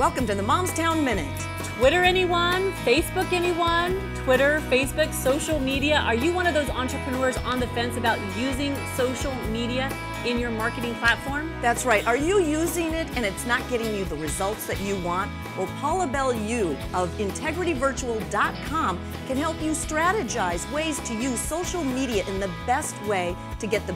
Welcome to the Momstown Minute. Twitter anyone? Facebook anyone? Twitter, Facebook, social media? Are you one of those entrepreneurs on the fence about using social media in your marketing platform? That's right. Are you using it and it's not getting you the results that you want? Well, Paula Bellew of integrityvirtual.com can help you strategize ways to use social media in the best way to get the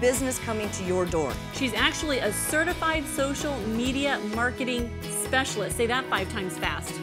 business coming to your door. She's actually a certified social media marketing specialist. Say that five times fast.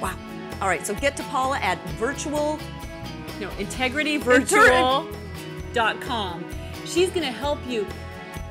Wow. All right, so get to Paula at virtual. No, integrityvirtual.com. She's going to help you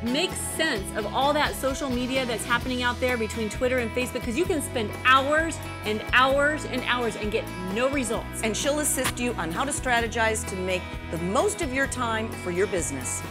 make sense of all that social media that's happening out there between Twitter and Facebook because you can spend hours and hours and hours and get no results. And she'll assist you on how to strategize to make the most of your time for your business.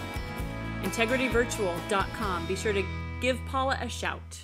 IntegrityVirtual.com. Be sure to give Paula a shout.